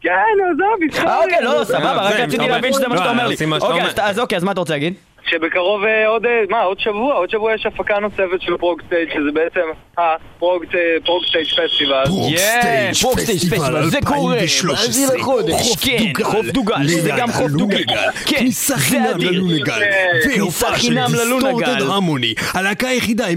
כן, עזוב. אה, אוקיי, לא, לא, סבבה, רק זה, רציתי להבין שזה מה לא, שאתה אומר לי. אוקיי, אז אוקיי, אז מה אתה רוצה להגיד? שבקרוב אה, עוד, אה, מה, עוד שבוע, עוד שבוע יש הפקה נוספת של ProgStage שזה בעצם ה Prog ProgStage פסטיבל. כן, ProgStage פסטיבל, זה קורה, בעשירי לחודש, כן, חוף דוגה, שזה גם חוף דוגה, כן, כניסה זה חינם אדיר. ללונגל. כניסה והופעה של חינם ללונגל. Distorted Harmony. הלהקה היחידה היא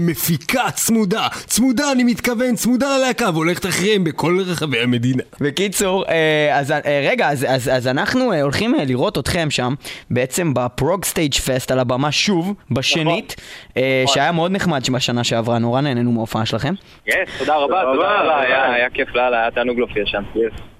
מפיקה צמודה. צמודה, אני מתכוון, צמודה ללהקה, והולכת אחריהם בכל רחבי המדינה. בקיצור, אה, אז אה, רגע, אז, אנחנו אה, הולכים אה, לראות אתכם שם, בעצם ב ProgStage Fest על הבמה שוב, בשנית, אה, שהיה מאוד נחמד בשנה שעברה, נורא נהנינו מההופעה שלכם. יס, תודה רבה, תודה רבה, היה היה כיף לאללה, היה תענוג להופיע שם.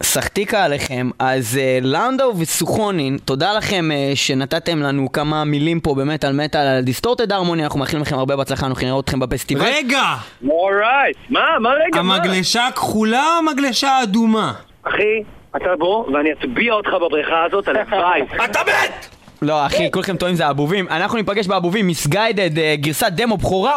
סחטיקה עליכם, אז אה, לאונדאו וסוכונין, תודה לכם אה, שנתתם לנו כמה מילים פה באמת על מטאל, על דיסטורטד הרמוני, אנחנו מאחלים לכם הרבה בהצלחה, אנחנו נראה אתכם בפסטיבל. רגע! אורייט, מה, מה רגע, מה? המגלשה הכחולה או המגלשה האדומה? אחי, אתה בוא, ואני אטביע אותך בבריכה הזאת, הלוואי. אתה מת! לא, אחי, כולכם טועים זה הבובים. אנחנו ניפגש באבובים, מיסגיידד, אה, גרסת דמו בכורה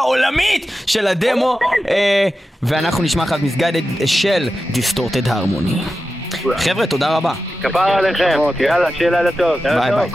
עולמית של הדמו, אה, ואנחנו נשמע אחת Misguided של Distorted Harmony. חבר'ה, תודה רבה. כפרה עליכם, יאללה, שיהיה לילה טוב. ביי. ביי.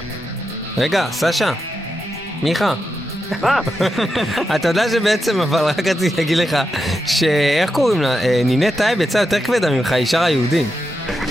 רגע, סשה. מיכה. מה? אתה יודע שבעצם, אבל רק רציתי להגיד לך, שאיך קוראים לה? אה, נינט טייב יצאה יותר כבדה ממך, היא שרה יהודים.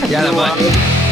יאללה, ביי.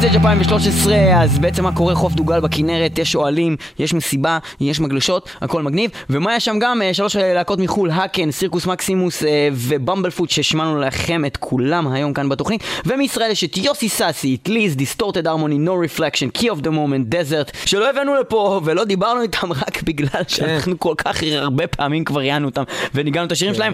ProgStage 2013, אז בעצם מה קורה? חוף דוגה בכנרת, יש אוהלים, יש מסיבה, יש מגלשות, הכל מגניב. ומה יש שם גם? אה, שלוש להקות מחו"ל, Haken, Circus Maximus אה, ו Bumblefoot, שהשמענו לכם את כולם היום כאן בתוכנית. ומישראל יש את יוסי סאסי, את ליז, Distorted Harmony, No Reflection, Key of the Moment, Desert, שלא הבאנו לפה ולא דיברנו איתם רק בגלל שאנחנו כל כך הרבה פעמים כבר ראיינו אותם וניגנו את השירים שלהם,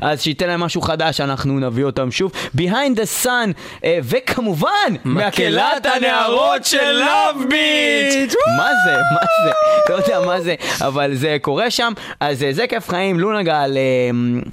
אז שייתן להם משהו חדש, אנחנו נביא אותם שוב. Behind the Sun, אה, וכמובן, מקהלת הנערות של Love Beat! מה זה? מה זה? לא יודע מה זה, אבל זה קורה שם, אז אה, זה כיף חיים, לונה גל. אה,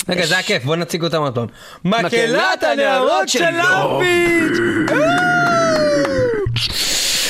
רגע, זה הכיף, בוא נציג אותם עוד פעם. מקהלת הנערות של Love Beat!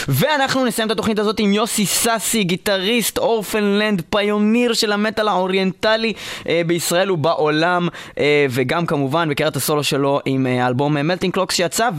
ואנחנו נסיים את התוכנית הזאת עם יוסי סאסי, גיטריסט Orphaned Land, pioneer של המטאל האוריינטלי אה, בישראל ובעולם, אה, וגם כמובן בקריירת הסולו שלו עם אה, האלבום Melting Clocks שיצא,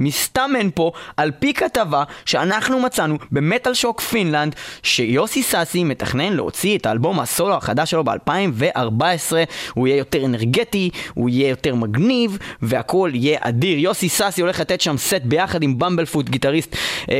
ומסתמן פה על פי כתבה שאנחנו מצאנו ב Metal Shock Finland, שיוסי סאסי מתכנן להוציא את האלבום הסולו החדש שלו ב-2014, הוא יהיה יותר אנרגטי, הוא יהיה יותר מגניב, והכל יהיה אדיר. יוסי סאסי הולך לתת שם סט ביחד עם Bumblefoot, גיטריסט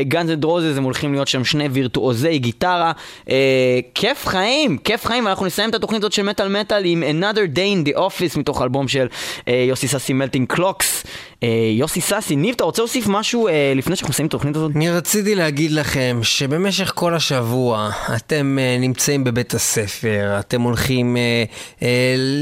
Guns N' Roses, הם הולכים להיות שם שני וירטואוזי גיטרה. אה, כיף חיים, כיף חיים, ואנחנו נסיים את התוכנית הזאת של מטאל מטאל עם Another Day in the Office מתוך אלבום של אה, יוסי סאסי מלטינג קלוקס. אה, יוסי סאסי, ניב, אתה רוצה להוסיף משהו אה, לפני שאנחנו מסיימים את התוכנית הזאת? אני רציתי להגיד לכם שבמשך כל השבוע אתם uh, נמצאים בבית הספר, אתם הולכים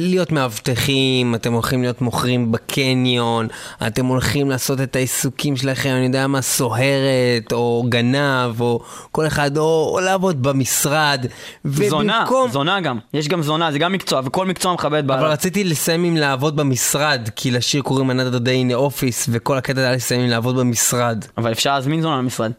להיות מאבטחים, אתם הולכים להיות מוכרים בקניון, אתם הולכים לעשות את העיסוקים שלכם, אני יודע מה, סוהרת, או גנב, או כל אחד, או, או לעבוד במשרד. זונה, ובמקום- זונה גם, יש גם זונה, זה גם מקצוע, וכל מקצוע מכבד אבל בעליו. רציתי לסיים עם לעבוד במשרד, כי לשיר קוראים Another Day in Office, וכל הקטע היה לסיים לעבוד במשרד. אבל אפשר להזמין זונה למשרד.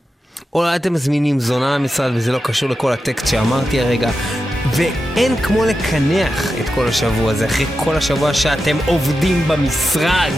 אולי אתם מזמינים זונה למשרד וזה לא קשור לכל הטקסט שאמרתי הרגע. ואין כמו לקנח את כל השבוע הזה, אחרי כל השבוע שאתם עובדים במשרד.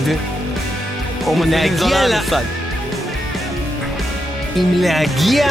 או מזמינים זונה למשרד. אם להגיע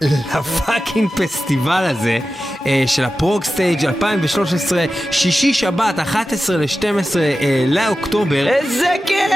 לפאקינג פסטיבל הזה אה, של ה Prog Stage 2013, שישי שבת 11 ל-12 אה, לאוקטובר. איזה כיף!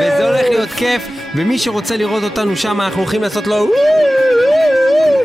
וזה הולך להיות כיף, ומי שרוצה לראות אותנו שם, אנחנו הולכים לעשות לו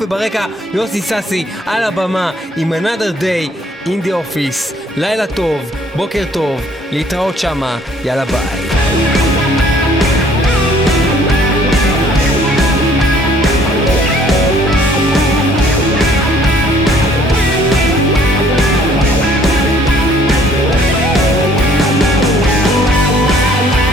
וברקע יוסי סאסי על הבמה עם another day in the office, לילה טוב, בוקר טוב, להתראות שמה, יאללה ביי.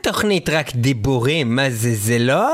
התוכנית רק דיבורים? מה זה, זה לא...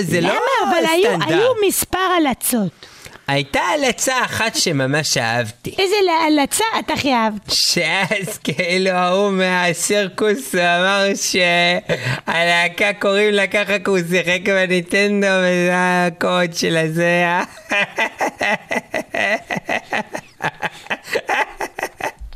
זה לא למה? אבל היו, סטנדרט. היו מספר הלצות. הייתה הלצה אחת שממש אהבתי. איזה הלצה את הכי אהבת? שאז כאילו ההוא מהסירקוס אמר שהלהקה קוראים לה ככה כי הוא שיחק בניטנדו וזה הקוד של הזה.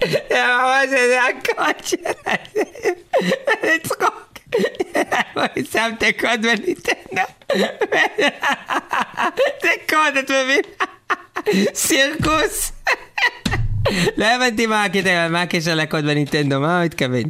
זה ממש זה הקוד של הזה. זה הוא שם את הקוד בניטנדו. זה קוד, את מבין? סירקוס. לא הבנתי מה הקשר לקוד בניטנדו, מה הוא מתכוון?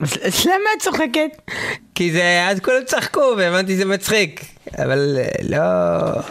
אז למה את צוחקת? כי זה, אז כולם צחקו והבנתי זה מצחיק, אבל אה, לא...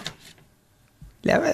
למה?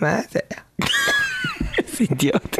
מה זה? איזה אידיוט.